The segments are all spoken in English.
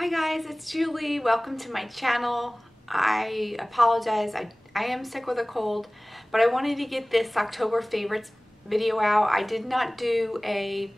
Hi guys, it's Julie. Welcome to my channel. I apologize. I, I am sick with a cold, but I wanted to get this October favorites video out. I did not do a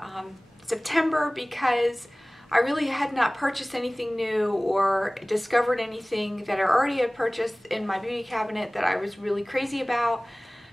um, September because I really had not purchased anything new or discovered anything that I already had purchased in my beauty cabinet that I was really crazy about.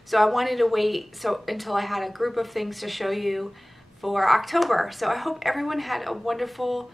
So I wanted to wait so until I had a group of things to show you for October. So I hope everyone had a wonderful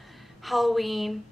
Halloween.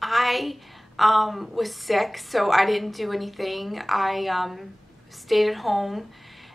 I um, was sick, so I didn't do anything. I um, stayed at home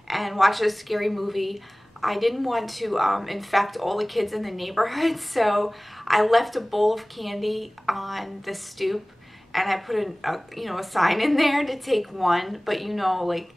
and watched a scary movie. I didn't want to um, infect all the kids in the neighborhood, so I left a bowl of candy on the stoop and I put a, a, you know a sign in there to take one. But you know, like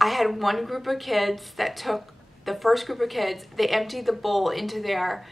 I had one group of kids that took the first group of kids. They emptied the bowl into their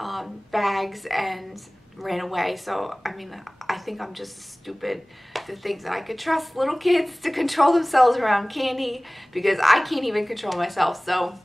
um, bags and ran away. So, I mean, I think I'm just stupid to think that I could trust little kids to control themselves around candy because I can't even control myself. So,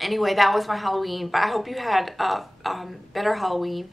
anyway, that was my Halloween. But I hope you had a um, better Halloween.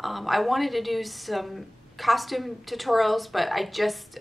Um, I wanted to do some costume tutorials, but I just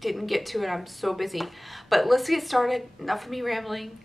didn't get to it. I'm so busy. But let's get started. Enough of me rambling.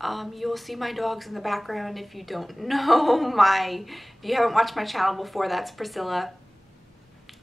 Um, you will see my dogs in the background if you don't know my, if you haven't watched my channel before, that's Priscilla.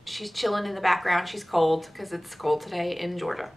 She's chilling in the background. She's cold because it's cold today in Georgia.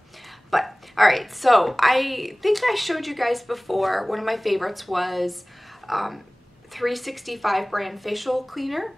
But, all right, so I think I showed you guys before, one of my favorites was um, 365 brand facial cleaner.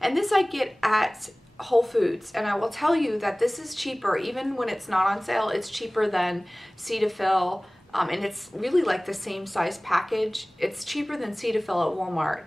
And this I get at Whole Foods, and I will tell you that this is cheaper, even when it's not on sale, it's cheaper than Cetaphil, um, and it's really like the same size package. It's cheaper than Cetaphil at Walmart.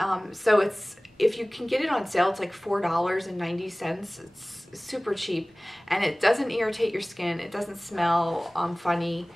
Um, so it's if you can get it on sale, it's like $4.90. It's super cheap and it doesn't irritate your skin. It doesn't smell um, funny.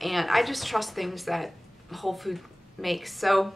And I just trust things that Whole Food makes. So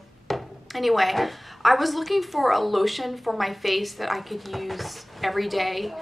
anyway, I was looking for a lotion for my face that I could use every day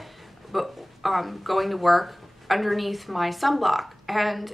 but um, going to work underneath my sunblock. And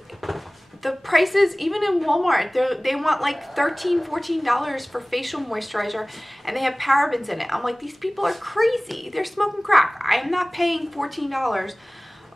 the prices, even in Walmart, they want like $13, $14 for facial moisturizer and they have parabens in it. I'm like, these people are crazy. They're smoking crack. I am not paying $14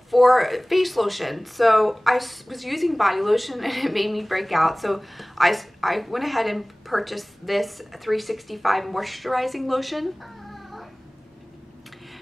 for face lotion. So I was using body lotion and it made me break out. So I, I went ahead and purchased this 365 moisturizing lotion.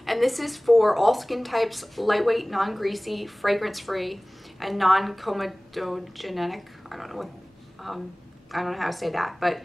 And this is for all skin types, lightweight, non-greasy, fragrance-free and non-comedogenic. I don't know what, um, I don't know how to say that, but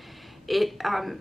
it, um,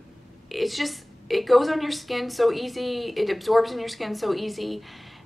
it's just, it goes on your skin so easy, it absorbs in your skin so easy,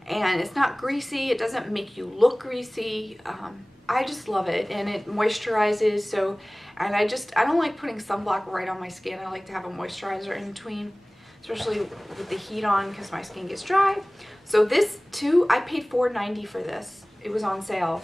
and it's not greasy, it doesn't make you look greasy. Um, I just love it, and it moisturizes, so, and I just, I don't like putting sunblock right on my skin. I like to have a moisturizer in between, especially with the heat on because my skin gets dry. So this too, I paid $4.90 for this. It was on sale.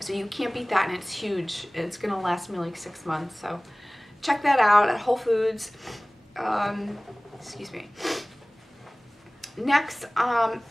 So you can't beat that and it's huge. It's to last me like six months. So check that out at Whole Foods. Um, excuse me. Next, um,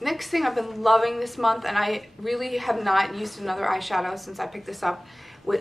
next thing I've been loving this month and I really have not used another eyeshadow since I picked this up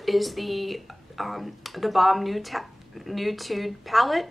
is the um, the Balm Nude palette.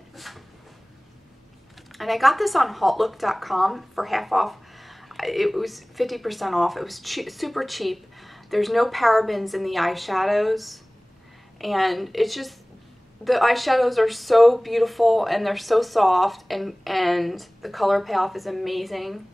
And I got this on HauteLook.com for half off. It was 50% off. It was che super cheap. There's no parabens in the eyeshadows. And it's just, the eyeshadows are so beautiful and they're so soft and, and the color payoff is amazing.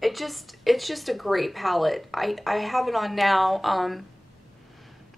It just, it's just a great palette. I, I have it on now. Um,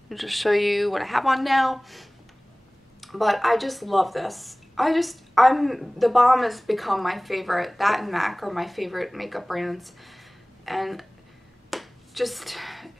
I'll just show you what I have on now. But I just love this. I just, I'm, the Balm has become my favorite. That and MAC are my favorite makeup brands. And just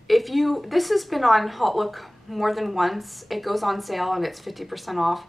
if you this has been on HauteLook more than once. It goes on sale and it's 50% off.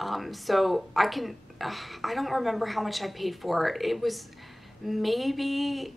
Um, so I can uh, I don't remember how much I paid for it. It was maybe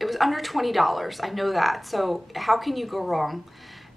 it was under $20 I know that. So how can you go wrong?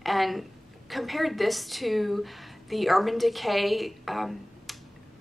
And compared this to the Urban Decay um,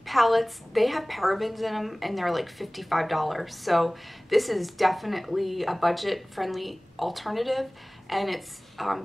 palettes, they have parabens in them and they're like $55. So this is definitely a budget friendly alternative and it's um,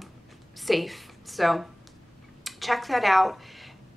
safe. So check that out.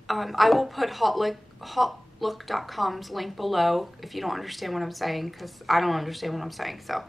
Um, I will put Hot Lick, Hot, look.com's link below if you don't understand what I'm saying because I don't understand what I'm saying. So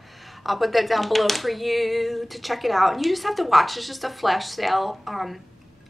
I'll put that down below for you to check it out. And you just have to watch. It's just a flash sale um,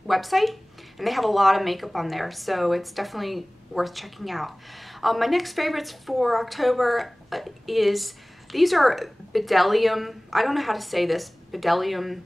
website and they have a lot of makeup on there. So it's definitely worth checking out. Um, my next favorites for October uh, is, these are Bdellium, I don't know how to say this, Bdellium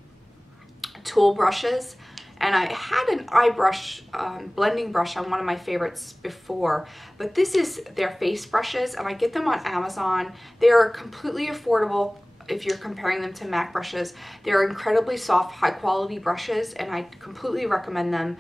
tool brushes and I had an eye brush, um, blending brush on one of my favorites before, but this is their face brushes and I get them on Amazon. They're completely affordable if you're comparing them to MAC brushes. They're incredibly soft, high quality brushes and I completely recommend them.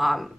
Um,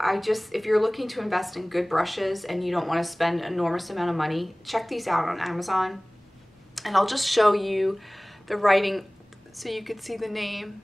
I just, if you're looking to invest in good brushes and you don't want to spend enormous amount of money, check these out on Amazon. And I'll just show you the writing so you could see the name.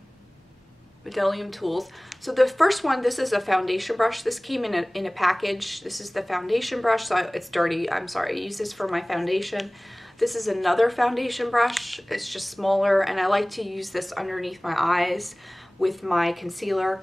Bdellium Tools. So the first one, this is a foundation brush. This came in a, in a package. This is the foundation brush, so it's dirty. I'm sorry, I use this for my foundation. This is another foundation brush. It's just smaller, and I like to use this underneath my eyes with my concealer.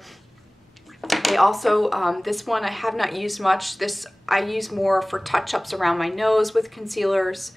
They also, um, this one I have not used much. This I use more for touch-ups around my nose with concealers.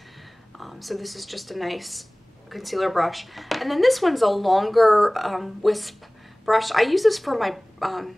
Um, so this is just a nice concealer brush. And then this one's a longer um, wisp brush. I use this for my um,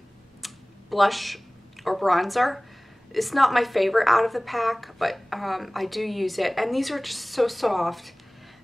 blush or bronzer. It's not my favorite out of the pack, but um, I do use it. And these are just so soft.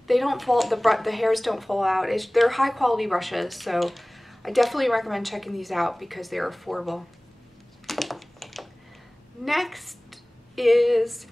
They don't fall, the, the hairs don't fall out. It's, they're high quality brushes, so I definitely recommend checking these out because they're affordable. Next is,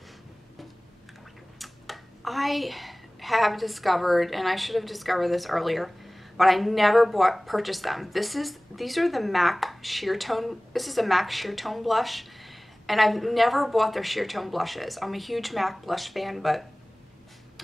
I have discovered, and I should have discovered this earlier, but I never bought purchased them. This is these are the MAC Sheer Tone. This is a MAC Sheer Tone blush, and I've never bought their Sheer Tone blushes. I'm a huge MAC blush fan, but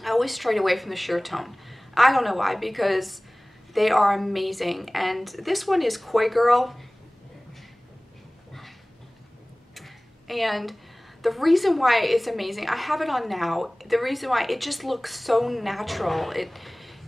I always strayed away from the Sheer Tone. I don't know why because they are amazing. And this one is Coygirl. And the reason why it's amazing, I have it on now, the reason why it just looks so natural. It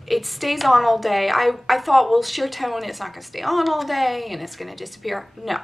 it stays on all day. I, I thought, well, sheer tone, it's not going to stay on all day and it's going to disappear. No,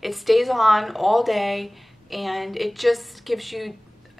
it stays on all day and it just gives you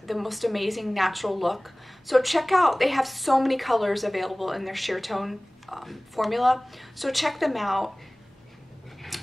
the most amazing natural look. So check out, they have so many colors available in their sheer tone um, formula. So check them out.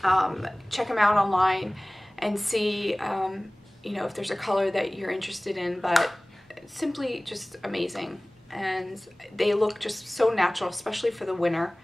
Um, check them out online and see, um, you know, if there's a color that you're interested in, but simply just amazing and they look just so natural, especially for the winter.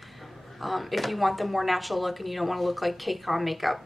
Um, if you want the more natural look and you don't want to look like cake on makeup.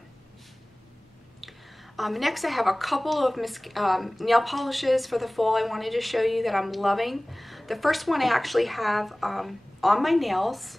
Um, next I have a couple of um, nail polishes for the fall I wanted to show you that I'm loving. The first one I actually have um, on my nails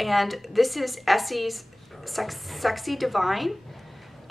and this is Essie's Sex Sexy Divine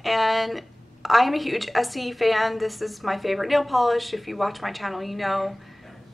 and I am a huge Essie fan. This is my favorite nail polish. If you watch my channel, you know.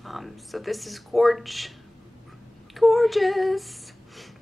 Um, so this is gorge, gorgeous.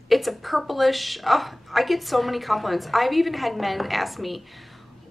It's a purplish, oh, I get so many compliments. I've even had men ask me,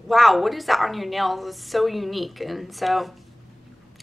wow, what is that on your nails? It's so unique. And so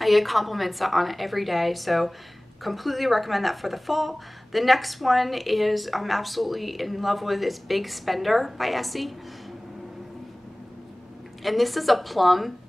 I get compliments on it every day. So completely recommend that for the fall. The next one is I'm absolutely in love with is Big Spender by Essie. And this is a plum.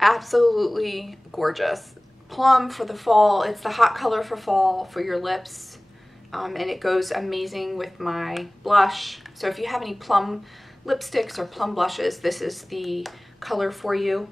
Absolutely gorgeous. Plum for the fall. It's the hot color for fall for your lips. Um, and it goes amazing with my blush. So if you have any plum lipsticks or plum blushes, this is the color for you.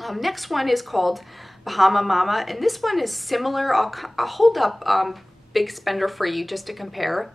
Um, next one is called Bahama Mama, and this one is similar. I'll, I'll hold up um, Big Spender for you just to compare.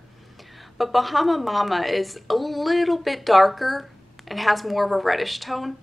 But Bahama Mama is a little bit darker and has more of a reddish tone.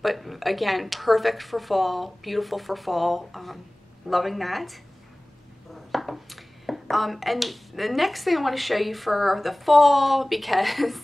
But again, perfect for fall, beautiful for fall. Um, loving that. Um, and the next thing I want to show you for the fall, because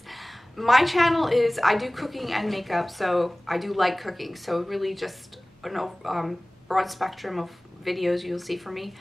my channel is, I do cooking and makeup, so I do like cooking. So really just a um, broad spectrum of videos you'll see from me.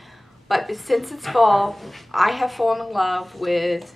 But since it's fall, I have fallen in love with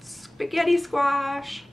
spaghetti squash.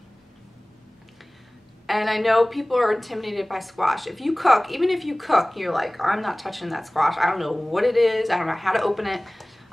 And I know people are intimidated by squash. If you cook, even if you cook, you're like, I'm not touching that squash. I don't know what it is. I don't know how to open it.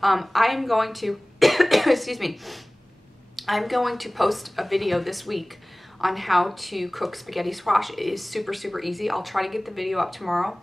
Um, I am going to, excuse me, I'm going to post a video this week on how to cook spaghetti squash. It is super, super easy. I'll try to get the video up tomorrow.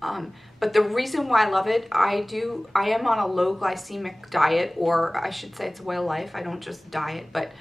Um, but the reason why I love it, I do, I am on a low glycemic diet, or I should say it's a way of life. I don't just diet, but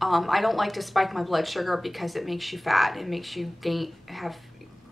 um, I don't like to spike my blood sugar because it makes you fat. It makes you gain, have,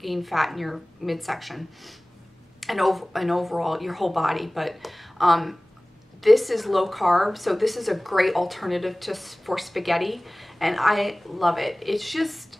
gain fat in your midsection and over, and overall your whole body. But um, this is low carb, so this is a great alternative to for spaghetti, and I love it. It's just,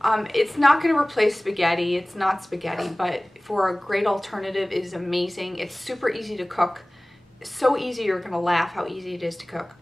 um, it's not going to replace spaghetti. It's not spaghetti, but for a great alternative is amazing. It's super easy to cook. So easy you're going to laugh how easy it is to cook.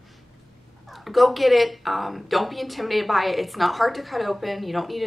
Go get it. Um, don't be intimidated by it. It's not hard to cut open. You don't need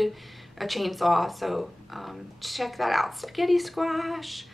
a, a chainsaw, so um, check that out. Spaghetti squash.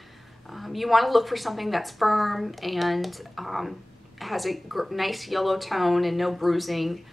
Um, you want to look for something that's firm and um, has a nice yellow tone and no bruising.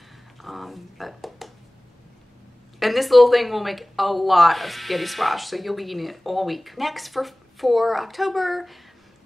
Um, but and this little thing will make a lot of spaghetti squash, so you'll be eating it all week. Next for for October,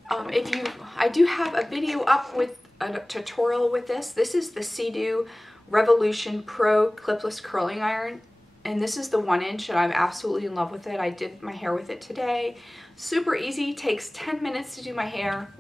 um, if you, I do have a video up with a tutorial with this. This is the Sedu Revolution Pro Clipless Curling Iron and this is the one inch and I'm absolutely in love with it. I did my hair with it today. Super easy, takes 10 minutes to do my hair.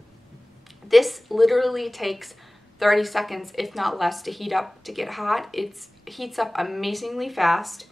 This literally takes 30 seconds, if not less, to heat up, to get hot. It heats up amazingly fast.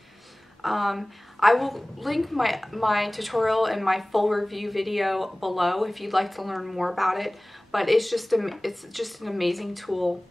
Um, I will link my, my tutorial and my full review video below if you'd like to learn more about it. But it's just, a, it's just an amazing tool.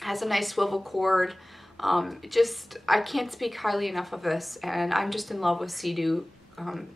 Has a nice swivel cord. Um, just, I can't speak highly enough of this and I'm just in love with Sedu um,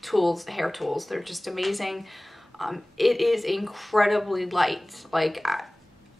tools, hair tools. They're just amazing. Um, it is incredibly light. Like, I,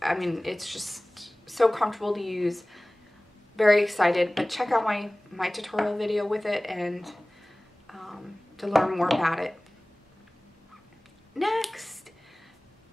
I mean, it's just so comfortable to use. Very excited, but check out my, my tutorial video with it and um, to learn more about it. Next,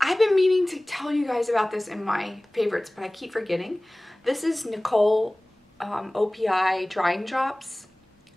I've been meaning to tell you guys about this in my favorites, but I keep forgetting. This is Nicole um, OPI drying drops.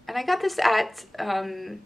And I got this at um,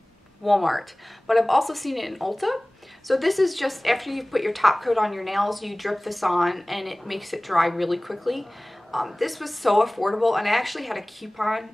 Walmart, but I've also seen it in Ulta. So this is just after you put your top coat on your nails, you drip this on and it makes it dry really quickly. Um, this was so affordable and I actually had a coupon.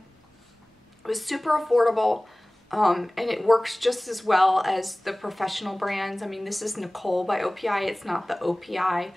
It was super affordable um, and it works just as well as the professional brands. I mean, this is Nicole by OPI. It's not the OPI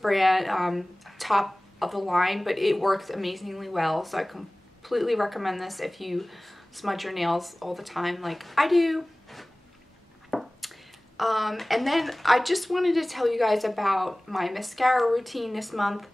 brand um, top of the line, but it works amazingly well. So I completely recommend this if you smudge your nails all the time like I do. Um, and then I just wanted to tell you guys about my mascara routine this month.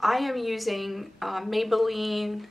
I am using uh, Maybelline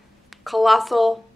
Colossal.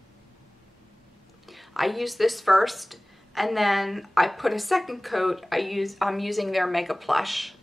I use this first and then I put a second coat. I use I'm using their Mega Plush.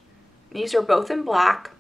These are both in black.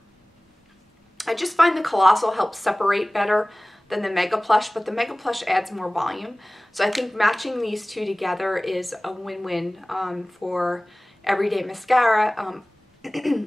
I just find the Colossal helps separate better than the Mega Plush, but the Mega Plush adds more volume. So I think matching these two together is a win-win um, for everyday mascara. Um,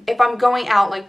if I'm going out like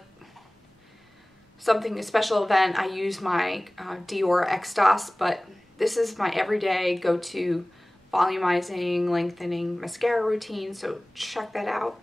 something, a special event, I use my uh, Dior Extase, but this is my everyday go-to volumizing, lengthening mascara routine, so check that out.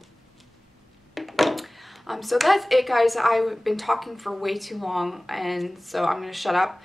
Um, so that's it guys. I've been talking for way too long and so I'm going to shut up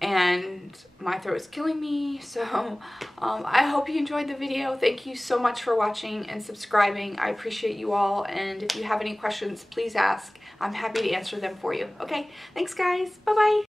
and my throat is killing me. So um, I hope you enjoyed the video. Thank you so much for watching and subscribing. I appreciate you all and if you have any questions please ask. I'm happy to answer them for you. Okay, thanks guys. Bye-bye.